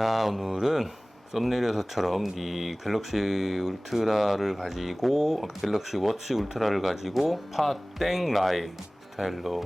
자 오늘은 썸네일에서처럼 이 갤럭시 울트라를 가지고 갤럭시 워치 울트라를 가지고 파땡 라이 스타일로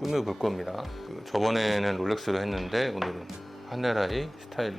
꾸며볼 겁니다 그 저번에는 롤렉스로 했는데 오늘은 하네라이 스타일로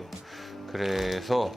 그래서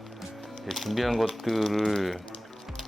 준비한 것들을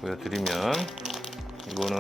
보여드리면 이거는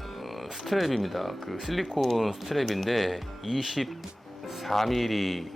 어, 스트랩입니다. 그 실리콘 스트랩인데 24mm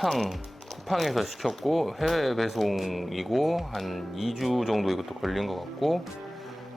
쿠팡 쿠팡에서 시켰고 해외 배송이고 한 2주 정도 이것도 걸린 것 같고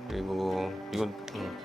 그리고 이건 음,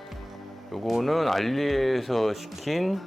요거는 알리에서 시킨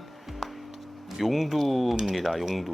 용두입니다. 용두.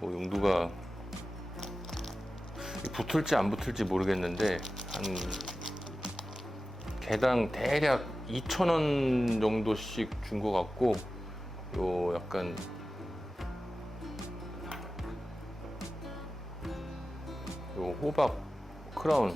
뭐 용두가 붙을지 안 붙을지 모르겠는데 한 개당 대략 2,000원 정도씩 준 것 같고 요 약간 호박 크라운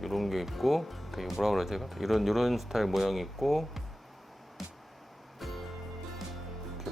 이런 게 있고 되게 뭐라 그러지 이런 이런 스타일 모양이 있고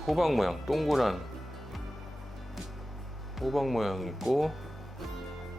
호박 모양 동그란 호박 모양 있고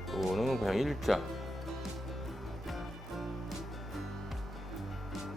요거는 그냥 일자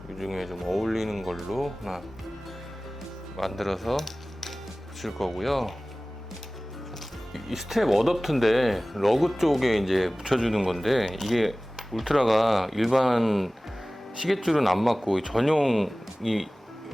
이 중에 좀 어울리는 걸로 하나 만들어서 붙일 거고요. 이- 이 스텝 어댑터인데 러그 쪽에 이제 붙여주는 건데 이게 울트라가 일반 시계줄은 안 맞고 전용이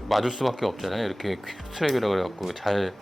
맞을 수밖에 없잖아요. 이렇게 퀵 스트랩이라 그래갖고 잘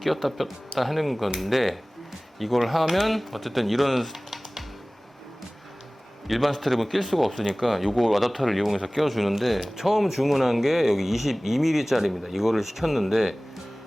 끼웠다 뺐다 하는 건데 이걸 하면 어쨌든 이런 일반 스트랩은 낄 수가 없으니까 이거 어댑터를 이용해서 끼워주는데 처음 주문한 게 여기 22mm짜리입니다. 이거를 시켰는데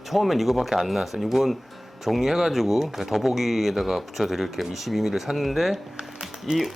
처음엔 이거밖에 안 나왔어요. 이건 정리해가지고 더보기에다가 붙여드릴게요. 22mm 를 샀는데 이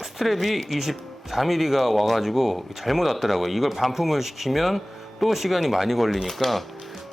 스트랩이 24mm가 와가지고 잘못 왔더라고요. 이걸 반품을 시키면 또 시간이 많이 걸리니까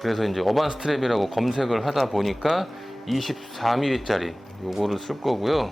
그래서 이제 어반 스트랩이라고 검색을 하다 보니까 24mm짜리 요거를 쓸 거고요.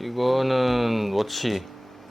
이거는 워치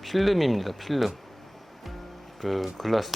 필름입니다. 필름. 그 글라스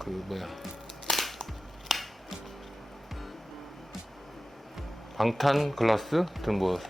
그 뭐야 방탄 글라스 하여튼 뭐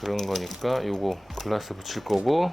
그런 거니까 요거 글라스 붙일 거고.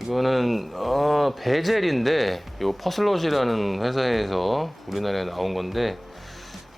이거는 어, 베젤인데 요 퍼슬롯이라는 회사에서 우리나라에 나온 건데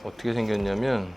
어떻게 생겼냐면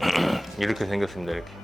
이렇게 생겼습니다 이렇게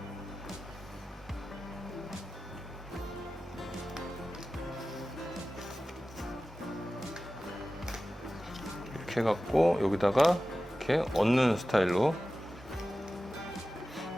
해갖고 여기다가 이렇게 얹는 스타일로.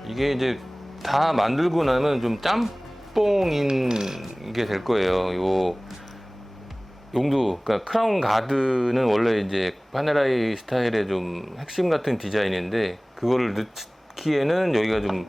이게 이제 다 만들고 나면 좀 짬뽕인 게 될 거예요. 요 용도, 그러니까 크라운 가드는 원래 이제 파네라이 스타일의 좀 핵심 같은 디자인인데 그거를 넣기에는 여기가 좀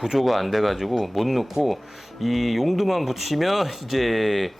구조가 안 돼가지고 못 넣고 이 용두만 붙이면 이제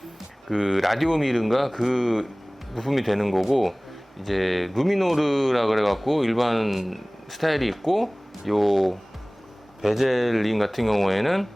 그 라디오 밀인가? 그 부품이 되는 거고 이제 루미노르라 그래갖고 일반 스타일이 있고 요 베젤린 같은 경우에는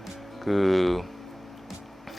그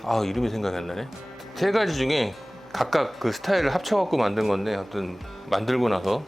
아 이름이 생각이 안 나네. 세 가지 중에 각각 그 스타일을 합쳐갖고 만든 건데 아무튼 만들고 나서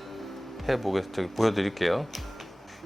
해보겠 저기 보여드릴게요.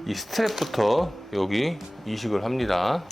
이 스트랩부터 여기 이식을 합니다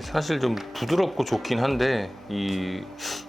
사실 좀 부드럽고 좋긴 한데 이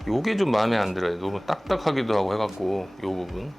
요게 좀 마음에 안 들어요. 너무 딱딱하기도 하고 해갖고 요 부분.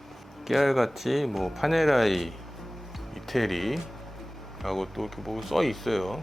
깨알같이 뭐 파네라이 이태리 하고 또 이렇게 뭐 써 있어요.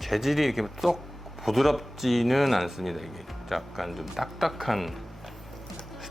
재질이 이렇게 썩 부드럽지는 않습니다. 이게 약간 좀 딱딱한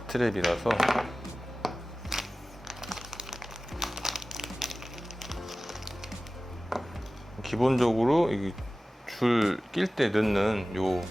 스트랩이라서 기본적으로 줄 낄 때 넣는 요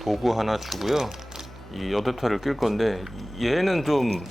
도구 하나 주고요. 이 어댑터를 낄 건데 얘는 좀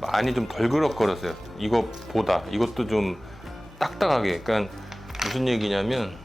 많이 좀 덜 그럭거렸어요. 이것보다 이것도 좀 딱딱하게. 그러니까 무슨 얘기냐면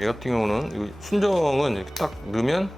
얘 같은 경우는 이 순정은 이렇게 딱 넣으면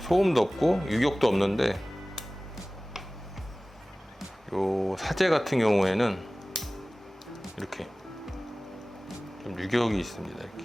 소음도 없고 유격도 없는데 요 사제 같은 경우에는 이렇게 좀 유격이 있습니다. 이렇게.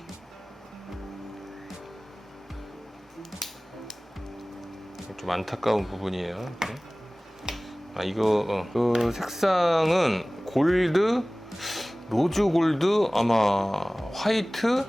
좀 안타까운 부분이에요. 이렇게. 아 이거 어. 그 색상은 골드, 로즈 골드, 아마 화이트,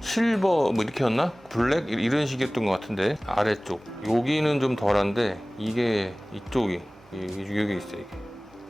실버 뭐 이렇게였나? 블랙 이- 이런 식이었던 것 같은데 아래쪽 여기는 좀 덜한데 이게 이쪽이 이 유격이 있어요. 이게.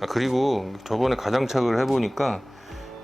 아 그리고 저번에 가장착을 해보니까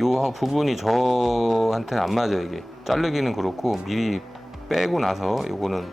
요 부분이 저한테는 안 맞아요. 이게 자르기는 그렇고 미리 빼고 나서 요거는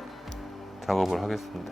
작업을 하겠습니다.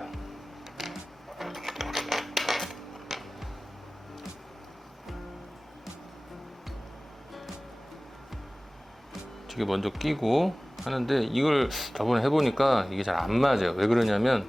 저게 먼저 끼고 하는데 이걸 저번에 해보니까 이게 잘 안 맞아요. 왜 그러냐면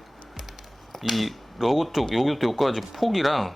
이 러그 쪽 여기부터 여기까지 폭이랑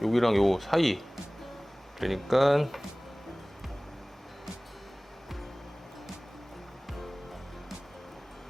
여기랑 요 사이. 그러니까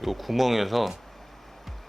요 구멍에서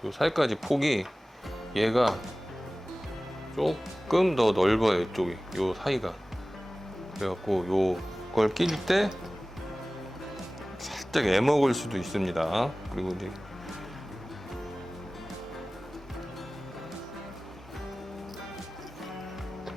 요 사이까지 폭이 얘가 조금 더 넓어요 이쪽이. 요 사이가. 그래갖고 요걸 끼때 살짝 애먹을 수도 있습니다. 그리고 이제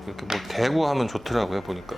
이렇게 뭐 대고 하면 좋더라고요 보니까.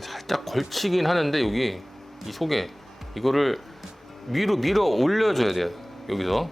살짝 걸치긴 하는데 여기 이 속에 이거를 위로 밀어 올려줘야 돼요. 여기서.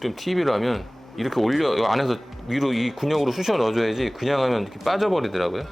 좀 하면 이렇게 올려 이 안에서 위로 이 근육으로 쑤셔 넣어줘야지 그냥 하면 이렇게 빠져버리더라고요.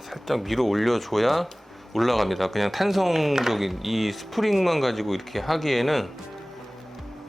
살짝 밀어 올려줘야 올라갑니다. 그냥 탄성적인 이 스프링만 가지고 이렇게 하기에는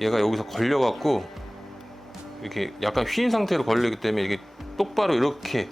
얘가 여기서 걸려갖고 이렇게 약간 휘인 상태로 걸리기 때문에 이게 똑바로 이렇게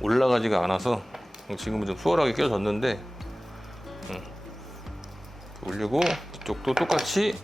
올라가지가 않아서 지금은 좀 수월하게 껴졌는데 음. 올리고 이쪽도 똑같이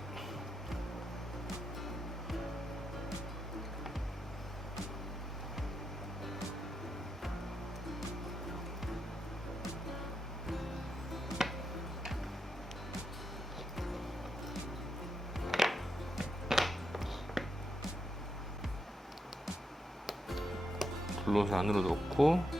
블롯을 안으로 넣고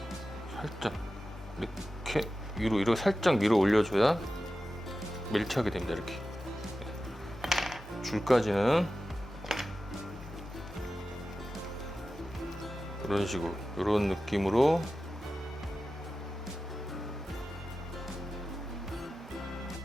위로 이렇게 살짝 밀어 올려줘야 밀착이 됩니다 이렇게. 줄까지는. 이런 식으로 이런 느낌으로.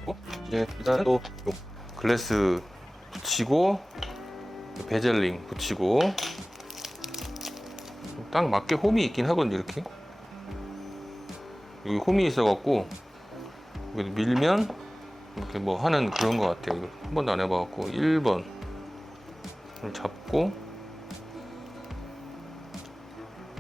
어? 이제 일단은 또요 글래스 붙이고 베젤링 붙이고. 딱 맞게 홈이 있긴 하거든요 이렇게 여기 홈이 있어갖고 여기 밀면 이렇게 뭐 하는 그런 것 같아요. 이거 한 번도 안 해봐갖고 1번. 을 잡고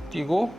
띄고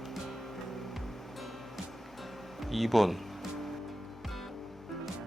2번.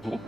또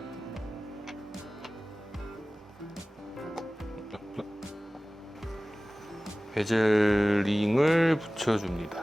베젤링을 붙여줍니다.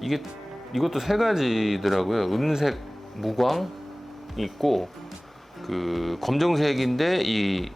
이게 이것도 세 가지더라고요. 은색 무광 있고 그 검정색인데 이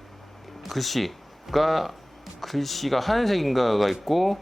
글씨가 글씨가 하얀색인가가 있고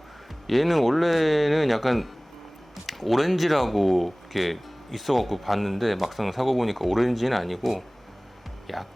얘는 원래는 약간 오렌지라고 이렇게 있어갖고 봤는데 막상 사고 보니까 오렌지는 아니고 약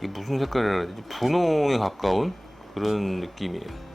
무슨 색깔이라 해야 되지? 분홍에 가까운 그런 느낌이에요.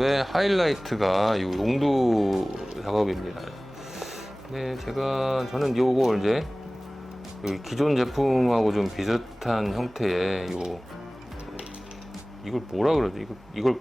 작업의 하이라이트가 이 용도 작업입니다. 네, 제가 저는 요거 이제 여기 기존 제품하고 좀 비슷한 형태의 요 이걸 뭐라 그러지? 이걸 이걸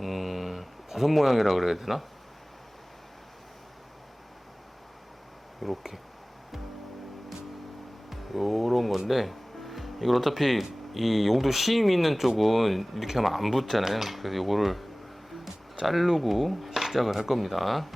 음, 버섯 모양이라 그래야 되나? 이렇게 요런 건데 이걸 어차피 이 용도 심 있는 쪽은 이렇게 하면 안 붙잖아요. 그래서 요거를 자르고 시작을 할 겁니다.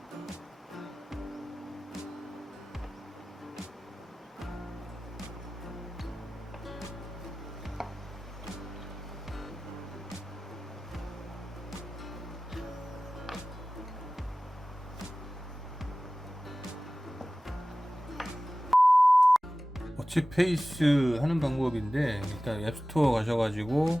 어치 페이스 하는 방법인데 일단 앱스토어 가셔가지고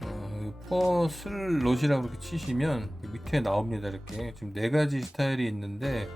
어, 퍼슬 롯이라고 이렇게 치시면 밑에 나옵니다 이렇게 지금 네 가지 스타일이 있는데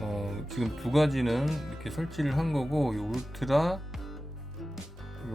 어, 지금 두 가지는 이렇게 설치를 한 거고 이 울트라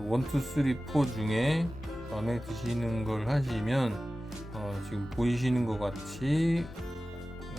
원투 쓰리 포 중에 마음에 드시는 걸 하시면 어, 지금 보이시는 것 같이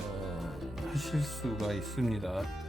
어, 하실 수가 있습니다.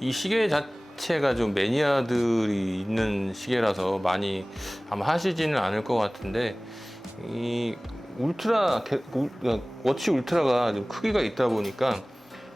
이 시계 자체가 좀 매니아들이 있는 시계라서 많이 아마 하시지는 않을 것 같은데 이 울트라 그러니까 워치 울트라가 좀 크기가 있다 보니까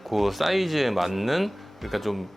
그 사이즈에 맞는 그러니까 좀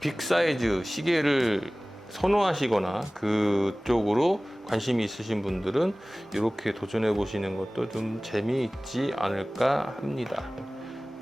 빅 사이즈 시계를 선호하시거나 그쪽으로 관심이 있으신 분들은 이렇게 도전해 보시는 것도 좀 재미있지 않을까 합니다.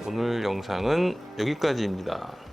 오늘 영상은 여기까지입니다.